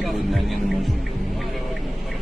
Доброго ні, не можна.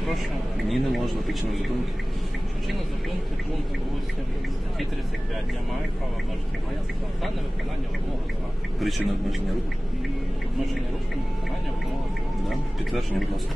Прошу. Ні, не можна. Причина зупинки. Причина зупинки пункту 8 статті 35. Я маю право обмежити моє та на виконання вимоги зла. Причина обмеження руху. Обмеження руху на виконання вимоги зла. Да. Підтвердження, будь ласка.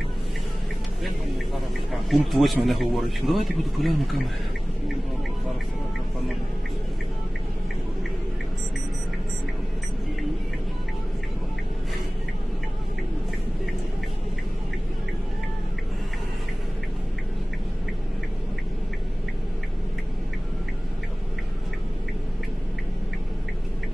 Пункт 8 не говорить. Давайте буде полярниками. Зараз я пропоную.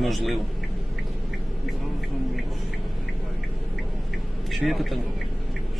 Можливо. Зрозуміло. Ще є питання?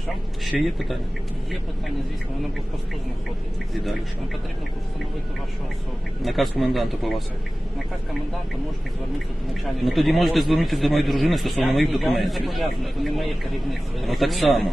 Що? Ще є питання? Є питання, звісно, вона блокпосту знаходиться. І далі Нам що? потрібно встановити вашу особу. Наказ коменданта по вас. Наказ коменданта можете звернутися до начальника. Ну тоді можете звернутися до моєї дружини стосовно моїх Я не документів. зобов'язаний, не моє керівництво. Ну так само.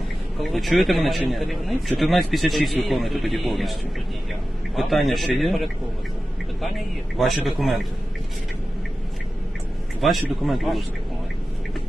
Ви чуєте мене чи ні? 1456 виконуєте тоді повністю. Тоді я. Вам Питання ще є? Питання є. Ваші документи. Ваші документи, будь ласка.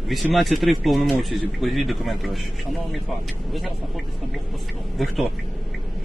18.3 в повному обсязі. Подивіть документи ваші. Шановний пан, ви зараз знаходитесь на блокпосту. Ви хто?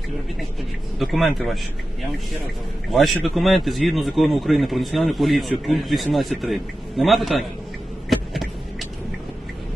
Співробітник поліції. Документи ваші. Я вам ще раз говорю. Ваші документи згідно закону України про національну поліцію, пункт 18.3. Нема питань?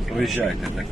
Проїжджайте так.